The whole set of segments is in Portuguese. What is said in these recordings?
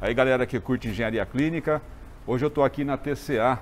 Aí galera que curte engenharia clínica, hoje eu estou aqui na TCA,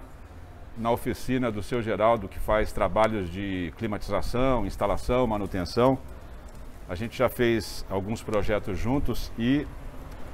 na oficina do seu Geraldo, que faz trabalhos de climatização, instalação, manutenção. A gente já fez alguns projetos juntos e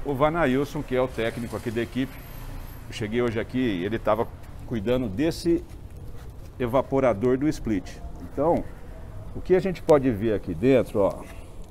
o Vanailson, que é o técnico aqui da equipe, eu cheguei hoje aqui ele estava cuidando desse evaporador do split. Então, o que a gente pode ver aqui dentro, ó,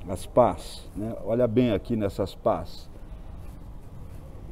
as pás, né? olha bem aqui nessas pás,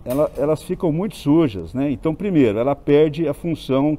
ela, elas ficam muito sujas, né? Então, primeiro, ela perde a função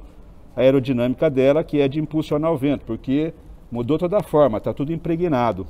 aerodinâmica dela, que é de impulsionar o vento, porque mudou toda a forma, está tudo impregnado.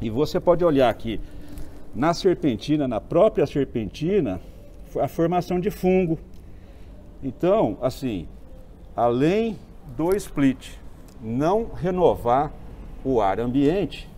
E você pode olhar aqui na serpentina, na própria serpentina, a formação de fungo. Então, assim, além do split não renovar o ar ambiente,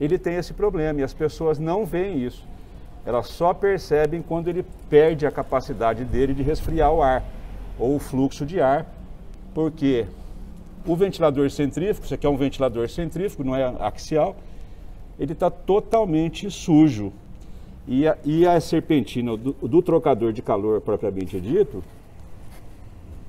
ele tem esse problema e as pessoas não veem isso. Elas só percebem quando ele perde a capacidade dele de resfriar o ar ou o fluxo de ar, porque o ventilador centrífugo, isso aqui é um ventilador centrífugo, não é axial, ele está totalmente sujo. E a, e a serpentina do, do, trocador de calor propriamente dito,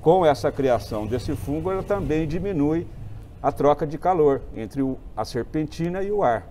com essa criação desse fungo, ela também diminui a troca de calor entre o, a serpentina e o ar.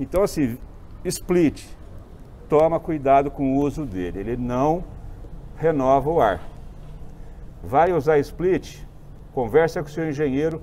Então, assim, split, toma cuidado com o uso dele, ele não renova o ar. Vai usar split? Conversa com o seu engenheiro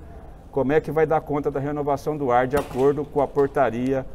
como é que vai dar conta da renovação do ar de acordo com a portaria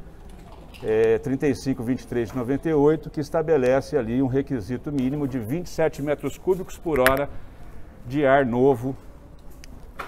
é, 3523 de 98, que estabelece ali um requisito mínimo de 27 metros cúbicos por hora de ar novo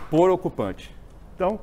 por ocupante. Então,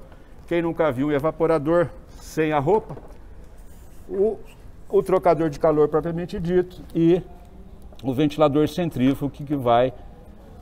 quem nunca viu um evaporador sem a roupa, o, o trocador de calor propriamente dito e o ventilador centrífugo que, que vai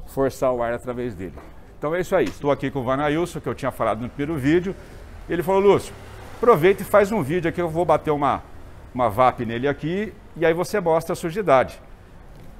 forçar o ar através dele. Então é isso aí. Estou aqui com o Vanailson, que eu tinha falado no primeiro vídeo. Ele falou, Lúcio, aproveita e faz um vídeo aqui, eu vou bater uma, uma VAP nele aqui e aí você mostra a sujidade.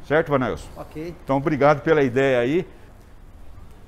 Certo, Vanailson? Ok. Então, obrigado pela ideia aí.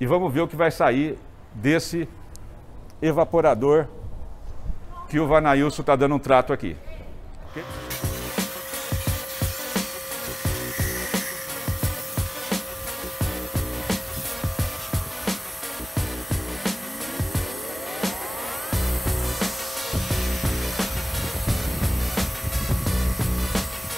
E vamos ver o que vai sair desse evaporador que o Vanailson está dando um trato aqui. markets.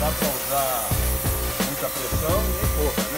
Dá para usar muita pressão nem pouca,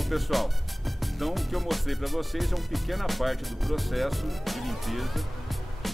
né? pessoal, então o que eu mostrei para vocês é uma pequena parte do processo de limpeza.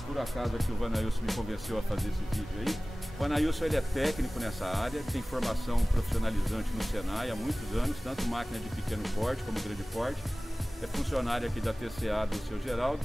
Por acaso aqui o Vanailson me convenceu a fazer esse vídeo aí. O Anailson ele é técnico nessa área, tem formação profissionalizante no Senai há muitos anos, tanto máquina de pequeno porte como grande porte. É funcionário aqui da TCA do seu Geraldo.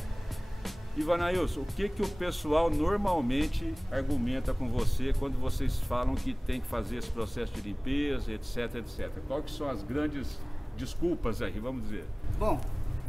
E Vanailson, o que, que o pessoal normalmente argumenta com você quando vocês falam que tem que fazer esse processo de limpeza, etc, etc? Quais que são as grandes desculpas aí, vamos dizer? Bom,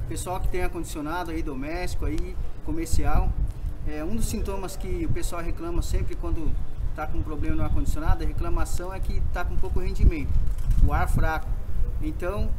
pessoal que tem ar-condicionado aí, doméstico aí, comercial, é, um dos sintomas que o pessoal reclama sempre quando está com problema no ar-condicionado, a reclamação é que está com pouco rendimento, o ar fraco. Então,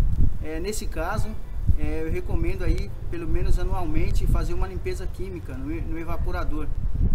é, nesse caso, é, eu recomendo aí, pelo menos anualmente, fazer uma limpeza química no, no evaporador,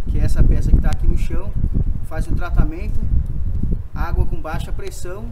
que é essa peça que está aqui no chão, faz o tratamento, água com baixa pressão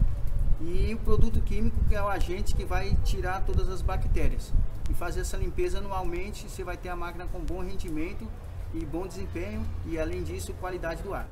e o produto químico que é o agente que vai tirar todas as bactérias. E fazer essa limpeza anualmente, você vai ter a máquina com bom rendimento e bom desempenho e além disso, qualidade do ar.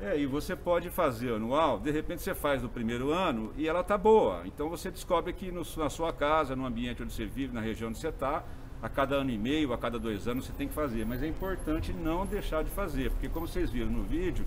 É, e você pode fazer anual, de repente você faz no primeiro ano e ela tá boa. Então você descobre que no, na sua casa, no ambiente onde você vive, na região onde você está, a cada ano e meio, a cada dois anos você tem que fazer. Mas é importante não deixar de fazer, porque como vocês viram no vídeo,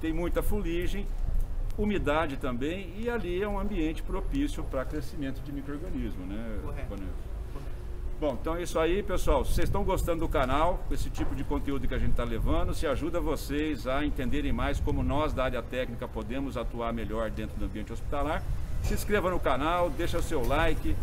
tem muita fuligem, umidade também, e ali é um ambiente propício para crescimento de micro-organismo, né? Correto. Bom, então é isso aí, pessoal. Se vocês estão gostando do canal, com esse tipo de conteúdo que a gente está levando, se ajuda vocês a entenderem mais como nós da área técnica podemos atuar melhor dentro do ambiente hospitalar. Se inscreva no canal, deixa o seu like,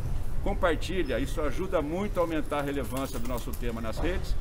compartilha, isso ajuda muito a aumentar a relevância do nosso tema nas redes.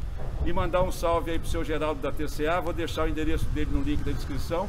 E mandar um salve aí para o seu Geraldo da TCA, vou deixar o endereço dele no link da descrição.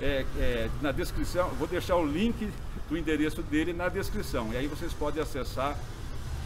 É, é, na descrição, vou deixar o link do endereço dele na descrição. E aí vocês podem acessar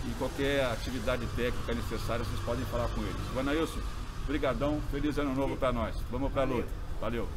e qualquer atividade técnica necessária, vocês podem falar com eles. Vanailson, brigadão, feliz ano novo para nós. Vamos para a luta. Valeu.